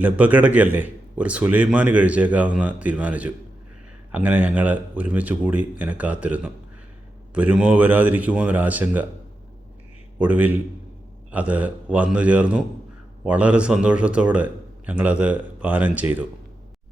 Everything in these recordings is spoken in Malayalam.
ലബ്ബക്കിടക്കല്ലേ ഒരു സുലൈമാൻ കഴിച്ചേക്കാമെന്ന് തീരുമാനിച്ചു. അങ്ങനെ ഞങ്ങൾ ഒരുമിച്ച് കൂടി ഇങ്ങനെ കാത്തിരുന്നു. വരുമോ വരാതിരിക്കുമോ എന്നൊരാശങ്ക. ഒടുവിൽ അത് വന്നു ചേർന്നു. വളരെ സന്തോഷത്തോടെ ഞങ്ങളത് പാനം ചെയ്തു.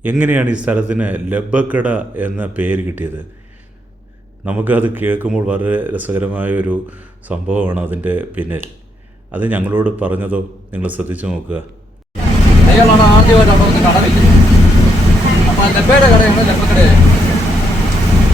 എങ്ങനെയാണ് ഈ സ്ഥലത്തിന് ലബ്ബക്കട എന്ന പേര് കിട്ടിയത്? നമുക്കത് കേൾക്കുമ്പോൾ വളരെ രസകരമായ ഒരു സംഭവമാണ് അതിന്റെ പിന്നിൽ. അത് ഞങ്ങളോട് പറഞ്ഞതോ നിങ്ങൾ ശ്രദ്ധിച്ചു നോക്കുക. അയാളാണ് ആദ്യമായിട്ടാണ് വന്ന് കട വയ്ക്കുന്നത് അപ്പോൾ ആ ലബ്ബയുടെ കടയാണ്. ലബ്ബക്കടയായി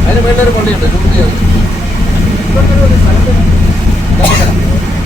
അതിന് മേളിലൊരു പള്ളിയുണ്ട് ചൂണ്ടിയത്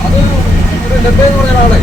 അത്. ഒരു ലബ്ബ എന്ന് പറഞ്ഞ ആളെ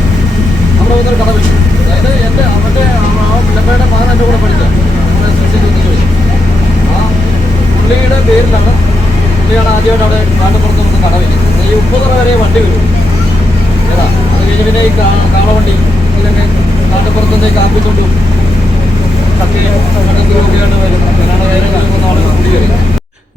നമ്മുടെ വന്നൊരു കട വെച്ചു. അതായത് എന്റെ അവന്റെ ആ ലബ്ബയുടെ മകൻ എന്റെ കൂടെ പഠിച്ചത്. ആ പുള്ളിയുടെ പേരിലാണ് പുള്ളിയാണ് ആദ്യമായിട്ട് അവിടെ വന്ന് കട വയ്ക്കുന്നത് ഈ മുപ്പതര വരെ വണ്ടി വരും ഏതാ അത് കഴിഞ്ഞ് പിന്നെ ഈ കാ- കാളവണ്ടി ഇതൊക്കെ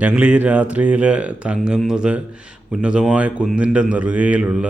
ഞങ്ങൾ ഈ രാത്രിയിൽ തങ്ങുന്നത് ഉന്നതമായ കുന്നിന്റെ നെറുകയിലുള്ള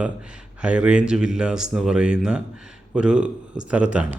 ഹൈ റേഞ്ച് വില്ലാസ് എന്ന് പറയുന്ന ഒരു സ്ഥലത്താണ്.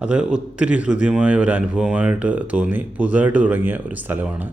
അത് ഒത്തിരി ഹൃദ്യമായ ഒരു അനുഭവമായിട്ട് തോന്നി. പുതുതായിട്ട് തുടങ്ങിയ ഒരു സ്ഥലമാണ്.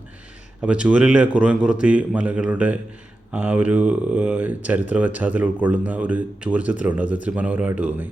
അപ്പോൾ ചൂരലെ കുറവൻകുറത്തി മലകളുടെ ആ ഒരു ചരിത്ര പശ്ചാത്തലം ഉൾക്കൊള്ളുന്ന ഒരു ചുവർച്ചിത്രമുണ്ട് അത് ഒത്തിരി മനോഹരമായിട്ട് തോന്നി.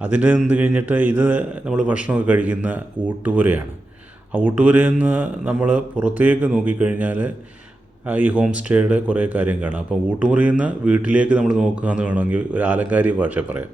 അതിന്റെ നിന്ന് കഴിഞ്ഞിട്ട് ഇത് നമ്മൾ ഭക്ഷണമൊക്കെ കഴിക്കുന്ന ഊട്ടുപുരയാണ്. ആ ഊട്ടുപുരയിൽ നിന്ന് നമ്മൾ പുറത്തേക്ക് നോക്കിക്കഴിഞ്ഞാൽ ഈ ഹോം സ്റ്റേയുടെ കുറേ കാര്യം കാണാം. അപ്പം ഊട്ടുപുരയിൽ നിന്ന് വീട്ടിലേക്ക് നമ്മൾ നോക്കുക എന്ന് വേണമെങ്കിൽ ഒരു ആലങ്കാരി ഭാഷ പറയാം.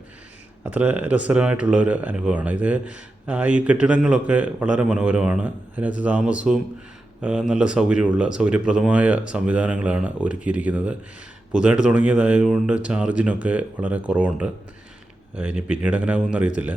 അത്ര രസകരമായിട്ടുള്ള ഒരു അനുഭവമാണ്. ഇത് ഈ കെട്ടിടങ്ങളൊക്കെ വളരെ മനോഹരമാണ്. അതിനകത്ത് താമസവും നല്ല സൗകര്യമുള്ള സൗകര്യപ്രദമായ സംവിധാനങ്ങളാണ് ഒരുക്കിയിരിക്കുന്നത്. പുതുതായിട്ട് തുടങ്ങിയതായതുകൊണ്ട് ചാർജിനൊക്കെ വളരെ കുറവുണ്ട്. ഇനി പിന്നീട് എങ്ങനെ ആകുമെന്ന് അറിയത്തില്ല.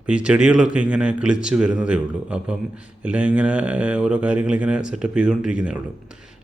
അപ്പോൾ ഈ ചെടികളൊക്കെ ഇങ്ങനെ കിളിച്ച് വരുന്നതേ ഉള്ളൂ. അപ്പം എല്ലാം ഇങ്ങനെ ഓരോ കാര്യങ്ങളിങ്ങനെ സെറ്റപ്പ് ചെയ്തുകൊണ്ടിരിക്കുന്നേ ഉള്ളൂ.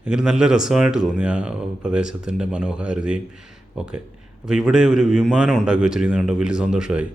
എങ്കിലും നല്ല രസമായിട്ട് തോന്നി ആ പ്രദേശത്തിന്റെ മനോഹാരിതയും ഒക്കെ. അപ്പോൾ ഇവിടെ ഒരു വിമാനം ഉണ്ടാക്കി വെച്ചിരിക്കുന്നത് കണ്ട്? വലിയ സന്തോഷമായി.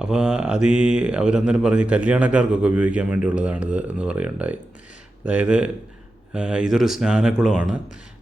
അപ്പോൾ അത് ഈ അവരന്നേരം പറഞ്ഞ് കല്യാണക്കാർക്കൊക്കെ ഉപയോഗിക്കാൻ വേണ്ടിയുള്ളതാണിത് എന്ന് പറയുണ്ടായി അതായത് ഇതൊരു സ്നാനക്കുളമാണ്.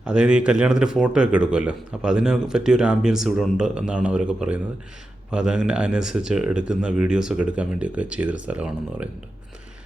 അതായത് ഈ കല്യാണത്തിന്റെ ഫോട്ടോ ഒക്കെ എടുക്കുമല്ലോ. അപ്പോൾ അതിന് പറ്റിയൊരു ആംബിയൻസ് ഇവിടെ ഉണ്ട് എന്നാണ് അവരൊക്കെ പറയുന്നത്. അപ്പോൾ അതങ്ങനെ അതിനനുസരിച്ച് എടുക്കുന്ന വീഡിയോസൊക്കെ എടുക്കാൻ വേണ്ടിയൊക്കെ ചെയ്തൊരു സ്ഥലമാണെന്ന് പറയുന്നുണ്ട്.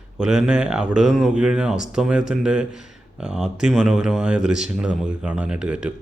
അതുപോലെ തന്നെ അവിടെ നിന്ന് നോക്കിക്കഴിഞ്ഞാൽ അസ്തമയത്തിന്റെ അതിമനോഹരമായ ദൃശ്യങ്ങൾ നമുക്ക് കാണാനായിട്ട് പറ്റും.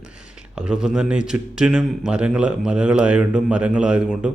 അതോടൊപ്പം തന്നെ ഈ ചുറ്റിനും മരങ്ങൾ മലകളായതുകൊണ്ടും മരങ്ങളായതുകൊണ്ടും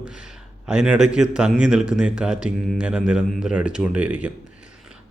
അതിനിടയ്ക്ക് തങ്ങി നിൽക്കുന്ന ഈ കാറ്റിങ്ങനെ നിരന്തരം അടിച്ചുകൊണ്ടേയിരിക്കും.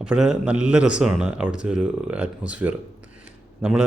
അപ്പോൾ നല്ല രസമാണ് അവിടുത്തെ ഒരു അറ്റ്മോസ്ഫിയർ നമ്മൾ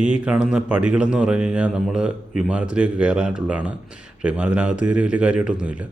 ഈ കാണുന്ന പടികളെന്ന് പറഞ്ഞു കഴിഞ്ഞാൽ നമ്മൾ വിമാനത്തിലേക്ക് കയറാനായിട്ടുള്ളതാണ്. പക്ഷേ വിമാനത്തിനകത്ത് കയറി വലിയ കാര്യമായിട്ടൊന്നുമില്ല.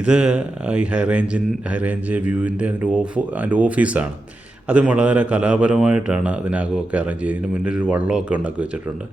ഇത് ഈ ഹൈ റേഞ്ചിൻ ഹൈ റേഞ്ച് വ്യൂവിന്റെ അതിന്റെ ഓഫ് അതിന്റെ ഓഫീസാണ് അത് വളരെ കലാപരമായിട്ടാണ് അതിനകമൊക്കെ അറേഞ്ച് ചെയ്ത് ഇതിന്റെ മുന്നിൽ ഒരു വള്ളമൊക്കെ ഉണ്ടാക്കി വെച്ചിട്ടുണ്ട്.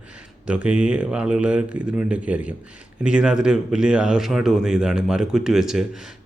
ഇതൊക്കെ ഈ ആളുകൾ ഇതിനു വേണ്ടിയൊക്കെ ആയിരിക്കും. എനിക്കിതിനകത്തിൽ വലിയ ആകർഷണമായിട്ട് തോന്നിയ ഇതാണ് ഈ മരക്കുറ്റി വെച്ച്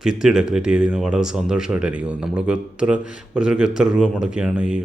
ഭിത്തി ഡെക്കറേറ്റ് ചെയ്തിരുന്നത് വളരെ സന്തോഷമായിട്ട് എനിക്ക് തോന്നുന്നു നമ്മളൊക്കെ എത്ര ഓരോരുത്തർക്ക് എത്ര രൂപ മുടക്കിയാണ് ഈ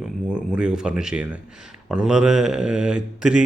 മുറിയൊക്കെ ഫർണിഷ് ചെയ്യുന്നത്. വളരെ ഇത്തിരി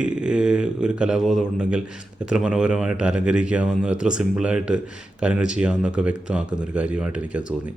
ഒരു കലാബോധം ഉണ്ടെങ്കിൽ എത്ര മനോഹരമായിട്ട് അലങ്കരിക്കാമെന്നും എത്ര സിമ്പിളായിട്ട് കാര്യങ്ങൾ ചെയ്യാമെന്നൊക്കെ വ്യക്തമാക്കുന്ന ഒരു കാര്യമായിട്ട് എനിക്കത് തോന്നി.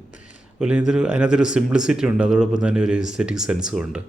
അതുപോലെ ഇതൊരു അതിനകത്തൊരു സിംപ്ലിസിറ്റി ഉണ്ട്. അതോടൊപ്പം തന്നെ ഒരു എസ്തെറ്റിക് സെൻസും ഉണ്ട്.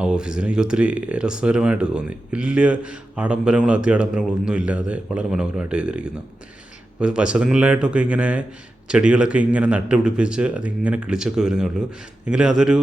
ആ ഓഫീസിന് എനിക്ക് ഒത്തിരി രസകരമായിട്ട് തോന്നി. വലിയ ആഡംബരങ്ങളോ അത്യാഡംബരങ്ങളോ ഒന്നും ഇല്ലാതെ വളരെ മനോഹരമായിട്ട് ചെയ്തിരിക്കുന്നു. അപ്പോൾ വശങ്ങളിലായിട്ടൊക്കെ ഇങ്ങനെ ചെടികളൊക്കെ ഇങ്ങനെ നട്ടുപിടിപ്പിച്ച് അതിങ്ങനെ കിളിച്ചൊക്കെ വരുന്നേ ഉള്ളൂ. എങ്കിലും അതൊരു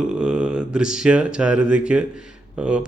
ദൃശ്യ ചാരുതയ്ക്ക്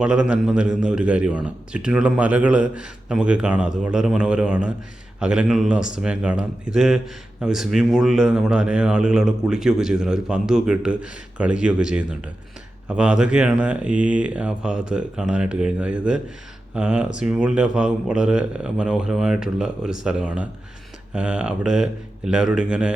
വളരെ നന്മ നൽകുന്ന ഒരു കാര്യമാണ്. ചുറ്റിനുള്ള മലകൾ നമുക്ക് കാണാം. അത് വളരെ മനോഹരമാണ്. അകലങ്ങളിലുള്ള അസ്തമയം കാണാം. ഇത് സ്വിമ്മിംഗ് പൂളിൽ നമ്മുടെ അനേകം ആളുകൾ അവിടെ കുളിക്കുകയൊക്കെ ചെയ്യുന്നുണ്ട്. അവർ പന്തുമൊക്കെ ഇട്ട് കളിക്കുകയൊക്കെ ചെയ്യുന്നുണ്ട്. അപ്പോൾ അതൊക്കെയാണ് ഈ ഭാഗത്ത് കാണാനായിട്ട് കഴിഞ്ഞത്. അതായത് ആ സ്വിമ്മിംഗ് പൂളിന്റെ ഭാഗം വളരെ മനോഹരമായിട്ടുള്ള ഒരു സ്ഥലമാണ്. അവിടെ എല്ലാവരോടും ഇങ്ങനെ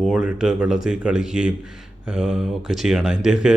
ബോളിട്ട് വെള്ളത്തിൽ കളിക്കുകയും ഒക്കെ ചെയ്യണം അതിന്റെയൊക്കെ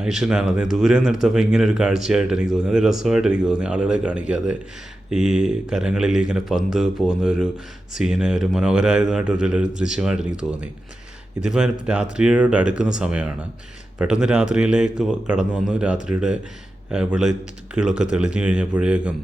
ആക്ഷനാണ് അത് ദൂരെ നിന്നെടുത്തപ്പോൾ ഇങ്ങനെ ഒരു കാഴ്ചയായിട്ട് എനിക്ക് തോന്നി. അത് രസമായിട്ട് എനിക്ക് തോന്നി ആളുകളെ കാണിക്കാതെ. ഈ കരങ്ങളിൽ ഇങ്ങനെ പന്ത് പോകുന്ന ഒരു സീന് ഒരു മനോഹരമായതായിട്ടൊരു ദൃശ്യമായിട്ട് എനിക്ക് തോന്നി. ഇതിപ്പോൾ രാത്രിയോട് അടുക്കുന്ന സമയമാണ്. പെട്ടെന്ന് രാത്രിയിലേക്ക് കടന്നു വന്നു. രാത്രിയുടെ വിളക്കുകളൊക്കെ തെളിഞ്ഞു കഴിഞ്ഞപ്പോഴേക്കും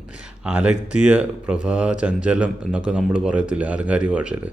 അലക്തിയ പ്രഭാ ചഞ്ചലം എന്നൊക്കെ നമ്മൾ പറയത്തില്ല ആലങ്കാരി ഭാഷയിൽ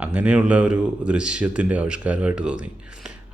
അങ്ങനെയുള്ള ഒരു ദൃശ്യത്തിന്റെ ആവിഷ്കാരമായിട്ട് തോന്നി.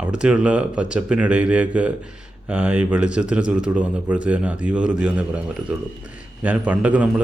അവിടുത്തെയുള്ള പച്ചപ്പിനിടയിലേക്ക് ഈ വെളിച്ചത്തിന് തുരുത്തൂടെ വന്നപ്പോഴത്തേന് അതീവ ഹൃദയം എന്നേ പറയാൻ പറ്റത്തുള്ളൂ. ഞാൻ പണ്ടൊക്കെ നമ്മൾ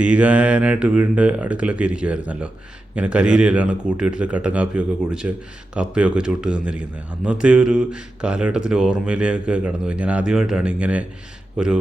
തീ കായാനായിട്ട് വീടിന്റെ അടുക്കലൊക്കെ ഇരിക്കുമായിരുന്നല്ലോ ഇങ്ങനെ കരിയിലെല്ലാം കൂട്ടിയിട്ടിട്ട് കട്ടൻ കാപ്പിയൊക്കെ കുടിച്ച് കപ്പയൊക്കെ ചുട്ട് നിന്നിരിക്കുന്നത്. അന്നത്തെ ഒരു കാലഘട്ടത്തിന്റെ ഓർമ്മയിലേക്ക് കടന്നുപോയി. ഞാൻ ആദ്യമായിട്ടാണ് ഇങ്ങനെ ഒരു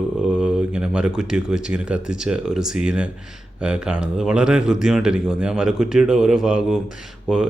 ഇങ്ങനെ മരക്കുറ്റിയൊക്കെ വെച്ച് ഇങ്ങനെ കത്തിച്ച ഒരു സീന് കാണുന്നത്. വളരെ ഹൃദ്യമായിട്ട് എനിക്ക് തോന്നി. ആ മരക്കുറ്റിയുടെ ഓരോ ഭാഗവും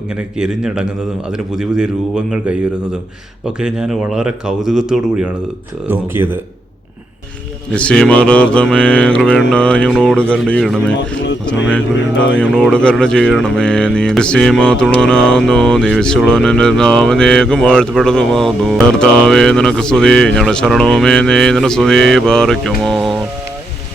ഇങ്ങനെ എരിഞ്ഞടങ്ങുന്നതും അതിന് പുതിയ പുതിയ രൂപങ്ങൾ കൈവരുന്നതും ഒക്കെ ഞാൻ വളരെ കൗതുകത്തോടു കൂടിയാണ് നോക്കിയത്. നിശ്ചയമാർത്തമേ കൃപയുണ്ട ഞങ്ങളോട് കരുണ ചെയ്യണമേ. മാത്രമേ കൃപയുണ്ട ഞങ്ങളോട് കരുണ ചെയ്യണമേ. നീ നിശ്ചയമാത്തുള്ളവനാകുന്നു നീ വിശ്വളവനെ നാമനേക്കും വാഴ്ത്തപ്പെട്ടതുമാകുന്നു കർത്താവേ നിനക്ക് സ്തുതി. ഞങ്ങളുടെ ശരണവുമേ നീ നിന സ്തുതി പാറിക്കുമോ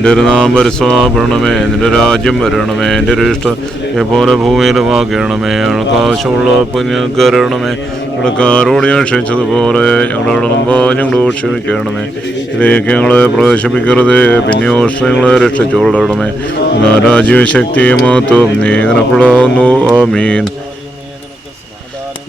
ഒരു നാം പരിസ്വാപരണമേ നിന്റെ രാജ്യം വരണമേ. എന്റെ ഒരു ഇഷ്ടം എപ്പോലെ ഭൂമിയിലുമാക്കണമേ ഞങ്ങൾക്ക് ആവശ്യമുള്ള പുണ്യം കരണമേ കടക്കാരോട് ഞാൻ ക്ഷണിച്ചതുപോലെ ഞങ്ങളുടെ മുമ്പ് ഞങ്ങളോട് ക്ഷമിക്കണമേ. ഇതിലേക്ക് ഞങ്ങളെ പ്രവേശിപ്പിക്കരുത്. പിന്നെയോ ഞങ്ങളെ രക്ഷിച്ചുകൊള്ളണമേ. എന്നാ രാജ്യവും ശക്തിയും മഹത്വം നീ നിനക്കുള്ളാവുന്നു ആമീൻ.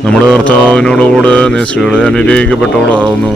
നമ്മുടെ കർത്താവിനോടുകൂടെ നീ സ്ത്രീകളെ അനുഗ്രഹിക്കപ്പെട്ടവളാവുന്നു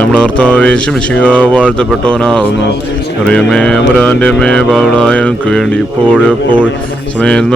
നമ്മുടെ കർത്താവ് വേശമിശിക വാഴ്ത്തപ്പെട്ടവനാകുന്നു. അറിയമേ അമരാന്റെ മേ പാടായ ഞങ്ങൾക്ക് വേണ്ടി ഇപ്പോഴും എപ്പോൾ സമയം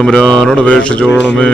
അപേക്ഷിച്ചോളമേ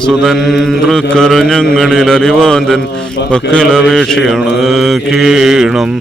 സുതൻ തൃക്കരഞ്ഞങ്ങളിൽ അലിവാന്തൻ പക്കലപേക്ഷയാണ് കീണം.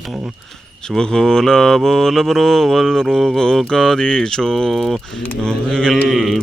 ശുഭഹോല പോല ബ്രോവൽ റൂഹോ കാദീശോ നോഹികൾ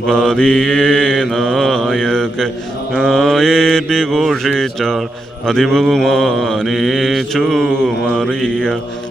പതിയേ നായക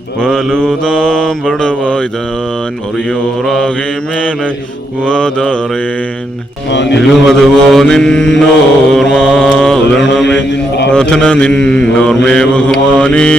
വലുതാം പടവായ്താൻ ഒറിയോറാകെ മേലെ വാതാറേൻ. അതുപോ നിന്നോർമ്മ ഉദരണമേ പ്രാർത്ഥന നിന്നോർമ്മയെ ബഹുമാനിച്ചോർക്കാൻ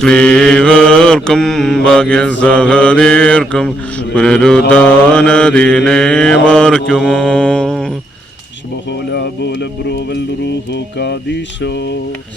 സ്ലീവർക്കും ഭാഗ്യസഹതീർക്കും പുനരുദ്ധാനദിനെ പാർക്കുമോ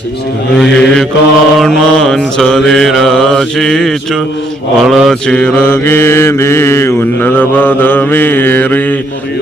സഭയെ കാണാൻ സതിരാശിച്ചു വളച്ചിറകേന്തി ഉന്നത പദമേറി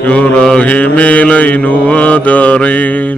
യുറാഹിമേലൈനുവതറീൻ.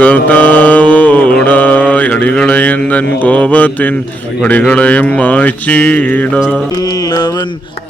കർത്താവോടായി അടികളെയും തൻ കോപത്തിൻ പടികളെയും മായ്ച്ചിടവൻ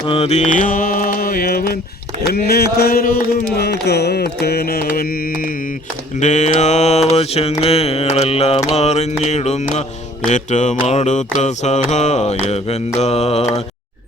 മതിയായവൻ എന്നെ കരുതുന്ന കാത്തനവൻ എന്റെ ആവശ്യങ്ങളെല്ലാം അറിഞ്ഞിടുന്ന ഏറ്റവും അടുത്ത സഹായകൻ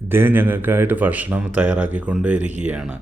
ഇദ്ദേഹം ഞങ്ങൾക്കായിട്ട് ഭക്ഷണം തയ്യാറാക്കിക്കൊണ്ടേയിരിക്കുകയാണ്.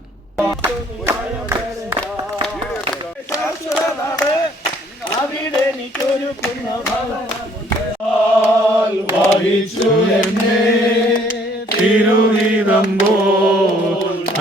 തിരുവിതമ്പോ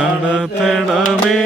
നടത്തണമേ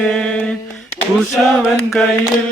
കുശവൻ കയ്യിൽ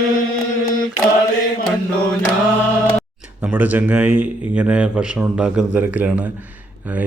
കണ്ടു ഞാൻ. നമ്മുടെ ചങ്ങായി ഇങ്ങനെ ഭക്ഷണം ഉണ്ടാക്കുന്ന തിരക്കിലാണ്.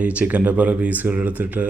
ഈ ചിക്കന്റെ പല പീസുകൾ എടുത്തിട്ട്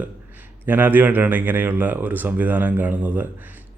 ഞാൻ ആദ്യമായിട്ടാണ് ഇങ്ങനെയുള്ള ഒരു സംവിധാനം കാണുന്നത്.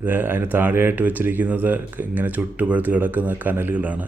ഇത് അതിന് താഴെയായിട്ട് വെച്ചിരിക്കുന്നത് ഇങ്ങനെ ചുട്ടുപഴുത്ത് കിടക്കുന്ന കനലുകളാണ്.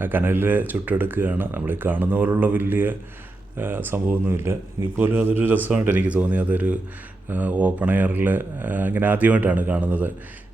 ആ കനലിൽ ചുട്ടെടുക്കുകയാണ്. നമ്മൾ കാണുന്ന പോലുള്ള വലിയ സംഭവമൊന്നുമില്ല. എങ്കിൽ പോലും അതൊരു രസമായിട്ട് എനിക്ക് തോന്നി. അതൊരു ഓപ്പൺ എയറിൽ ഇങ്ങനെ ആദ്യമായിട്ടാണ് കാണുന്നത്.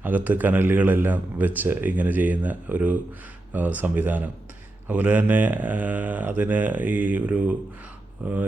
അകത്ത് കനലുകളെല്ലാം വെച്ച് ഇങ്ങനെ ചെയ്യുന്ന ഒരു സംവിധാനം. അതുപോലെ തന്നെ അതിന് ഈ ഒരു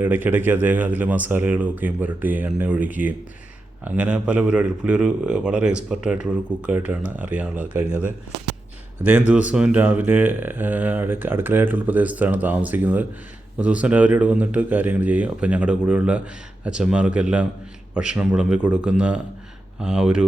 ഇടയ്ക്കിടയ്ക്ക് അദ്ദേഹം അതിൽ മസാലകളൊക്കെയും പുരട്ടുകയും എണ്ണ ഒഴിക്കുകയും അങ്ങനെ പല പരിപാടികൾ. പുള്ളി ഒരു വളരെ എക്സ്പെർട്ടായിട്ടുള്ളൊരു കുക്കായിട്ടാണ് അറിയാനുള്ളത് കഴിഞ്ഞത്. അദ്ദേഹം ദിവസവും രാവിലെ അടുക്കളയായിട്ടുള്ള പ്രദേശത്താണ് താമസിക്കുന്നത്. അപ്പോൾ ദിവസം രാവിലെ ഇവിടെ വന്നിട്ട് കാര്യങ്ങൾ ചെയ്യും. അപ്പോൾ ഞങ്ങളുടെ കൂടെയുള്ള അച്ഛന്മാർക്കെല്ലാം ഭക്ഷണം വിളമ്പി കൊടുക്കുന്ന ആ ഒരു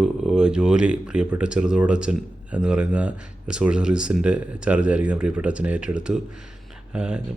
ജോലി പ്രിയപ്പെട്ട ചെറുതോടച്ഛൻ എന്ന് പറയുന്ന സോഷ്യൽ സർവീസിന്റെ ചാർജായിരിക്കുന്ന പ്രിയപ്പെട്ട അച്ഛനെ ഏറ്റെടുത്തു.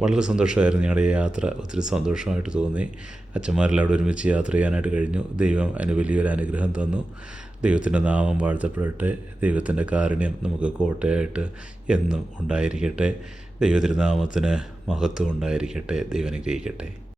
വളരെ സന്തോഷമായിരുന്നു ഞങ്ങളുടെ യാത്ര. ഒത്തിരി സന്തോഷമായിട്ട് തോന്നി. അച്ഛന്മാരെല്ലാവരും ഒരുമിച്ച് യാത്ര ചെയ്യാനായിട്ട് കഴിഞ്ഞു. ദൈവം അതിന് വലിയൊരു അനുഗ്രഹം തന്നു. ദൈവത്തിന്റെ നാമം വാഴ്ത്തപ്പെടട്ടെ. ദൈവത്തിന്റെ കാരുണ്യം നമുക്ക് കോട്ടയായിട്ട് എന്നും ഉണ്ടായിരിക്കട്ടെ. ദൈവത്തിന്റെ നാമത്തിന് മഹത്വം ഉണ്ടായിരിക്കട്ടെ ദൈവം അനുഗ്രഹിക്കട്ടെ.